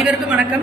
அனைவருக்கும் வணக்கம்.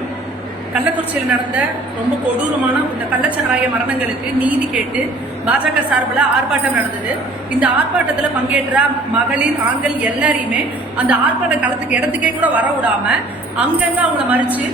கள்ளக்குறிச்சியில் நடந்த ரொம்ப கொடூரமான இந்த கள்ளச்சாராய மரணங்களுக்கு நீதி கேட்டு பாஜக சார்பில் ஆர்ப்பாட்டம் நடந்தது. இந்த ஆர்ப்பாட்டத்தில் பங்கேற்ற மகளிர் ஆண்கள் எல்லாரையுமே அந்த ஆர்ப்பாட்ட களத்துக்கு இடத்துக்கே கூட வர விடாம அங்கங்க அவங்கள மறிச்சு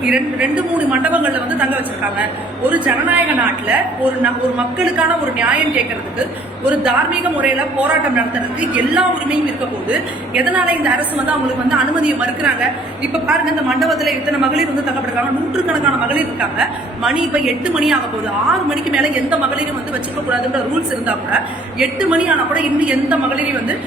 இரண்டு ரெண்டு மூணு மண்டபங்கள்ல வந்து தங்க வச்சிருக்காங்க. ஒரு ஜனநாயக நாட்டுல ஒரு ந- ஒரு மக்களுக்கான ஒரு நியாயம் கேட்கறதுக்கு ஒரு தார்மீக முறையில போராட்டம் நடத்துறதுக்கு எல்லா உரிமையும் இருக்க போது எதனால இந்த அரசு வந்து அவங்களுக்கு வந்து அனுமதியை மறுக்கிறாங்க? இப்ப பாருங்க இந்த மண்டபத்துல இத்தனை மகளிர் வந்து தங்கப்படுறாங்க? நூற்றுக்கணக்கான மகளிர் இருக்காங்க. மணி இப்ப எட்டு மணி ஆக போகுது. ஆறு மணிக்கு மேல எந்த மகளிரும் வந்து வச்சுக்க கூடாதுன்ற ரூல்ஸ் இருந்தா கூட எட்டு மணி ஆனா கூட இன்னும் எந்த மகளிரையும் வந்து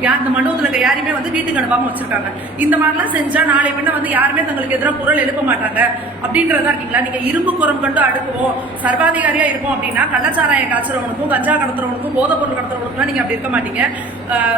யா- இந்த மண்டபத்துல இருக்க யாருமே வந்து வீட்டுக்கு அனுப்பாம வச்சிருக்காங்க. இந்த மாதிரிலாம் செஞ்சா நாளை பின்ன வந்து யாருமே தங்களுக்கு எதிராக குரல் எழுப்ப மாட்டாங்க. அப்படின்றதா இருக்கீங்களா? நீங்க இரும்பு புறம் கொண்டு அடுக்குவோம். சர்வாதிகாரியா இருப்போம் அப்படின்னா கள்ளச்சாராயம் காய்ச்சறவனுக்கும் கஞ்சா கடத்துறவனுக்கும் போதைப் பொருள் கடத்துறவனுக்கும் நீங்க அப்படி இருக்க மாட்டீங்க.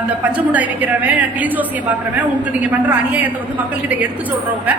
இந்த பஞ்சமுடாய் விற்கிறவன் கிளிச்சோசியை பாக்குறவன் உங்களுக்கு நீங்க பண்ற அநியாயத்தை வந்து மக்கள்கிட்ட எடுத்து சொல்றவங்க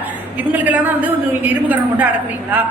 இவங்களுக்கெல்லாம் தான் வந்து நீங்க இரும்பு கரம் கொண்டு அடக்குவீங்களா?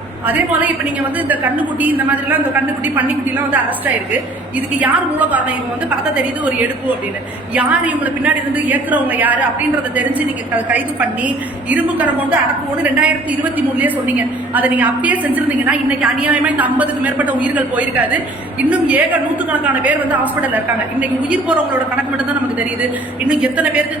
அதே போல இப்ப நீங்க வந்து இந்த கண்ணுக்குட்டி இந்த மாதிரி எல்லாம் இந்த கண்ணுக்குட்டி பன்னிக்குட்டி எல்லாம் வந்து அரெஸ்ட் ஆயிருக்கு. இதுக்கு யார் மூல காரணம் இவங்க வந்து பார்த்தா தெரியுது ஒரு எடுப்பு அப்படின்னு. யார் இவங்களை பின்னாடி இருந்து இயக்குறவங்க யாரு அப்படின்றத தெரிஞ்சு நீங்க க- கைது பண்ணி இரும்பு கரம் கொண்டு அடக்குவோம்னு ரெண்டாயிரத்தி இருபத்தி மூணுலயே சொன்னீங்க. அதை நீங்க அப்பயே செஞ்சிருந்தீங்கன்னா இன்னைக்கு அநியாயமா இந்த ஐம்பதுக்கு மேற்பட்ட உயிர்கள் போயிருக்காது. இன்னும் ஏக நூற்றுக்கணக்கான பேர் வந்து ஹாஸ்பிட்டல்ல இருக்காங்க. இன்னைக்கு உயிர் போறவங்களோட கணக்கு மட்டும் தான் நமக்கு தெரியுது. இன்னும் எத்தனை பேருக்கு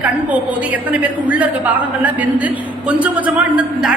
கண் போக போகுது எத்தனை பேருக்கு உள்ள இருக்க பாகங்கள்லாம் வெந்து கொஞ்சம் கொஞ்சமா இன்னும் இந்த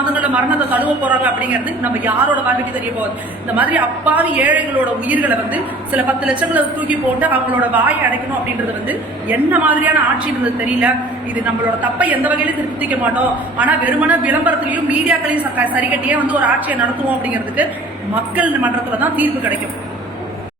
மாதங்களில் மரணத்தை தழுவ போறாங்க அப்படிங்கிறது நம்ம யாரோட வாழ்க்கைக்கு தெரிய போகுது? இந்த மாதிரி அப்பாவி ஏழைகளோட உயிர்களை வந்து சில பத்து லட்சங்களை தூக்கி போட்டு அவங்களோட வாயை அடைக்கணும் அப்படின்றது வந்து என்ன மாதிரியான ஆட்சின்றது தெரியல. இது நம்மளோட தப்பை எந்த வகையிலும் திருத்திக்க மாட்டோம். ஆனா வெறுமன விளம்பரத்திலையும் மீடியாக்களையும் ச- சரி கட்டியே வந்து ஒரு ஆட்சியை நடத்துவோம் அப்படிங்கிறதுக்கு மக்கள் மன்றத்துல தான் தீர்ப்பு கிடைக்கும்.